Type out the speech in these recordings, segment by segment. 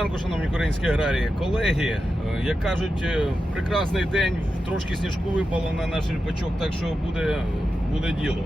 ранку, шановні українські аграрії. Колеги, е, як кажуть, е, прекрасний день, трошки сніжку випало на наш ріпачок, так що буде, буде діло.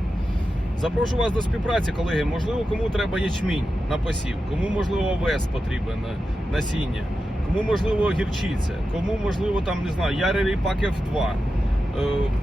Запрошую вас до співпраці, колеги. Можливо, кому треба ячмінь на посів, кому можливо овес потрібен насіння, кому можливо гірчиця, кому можливо там не знаю, ярий ріпак F2, е,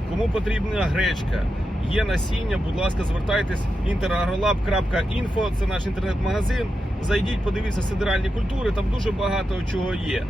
кому потрібна гречка. Є насіння, будь ласка, звертайтесь interagrolab.info, це наш інтернет-магазин. Зайдіть, подивіться сидеральні культури, там дуже багато чого є.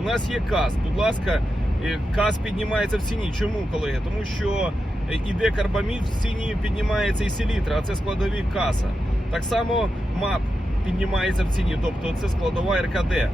У нас є каз. Будь ласка, е, каз піднімається в ціні. Чому, колеги? Тому що е, іде карбамід, в ціні піднімається і селітра, а це складові каса. Так само МАП піднімається в ціні, тобто це складова РКД.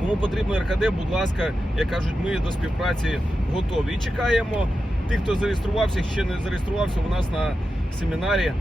Кому потрібно РКД, будь ласка, як кажуть, ми до співпраці готові. І чекаємо тих, хто зареєструвався, ще не зареєструвався у нас на семінарі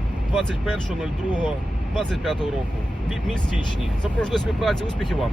21.02.25 року. в містічні. Запрошую до співпраці, успіхів вам!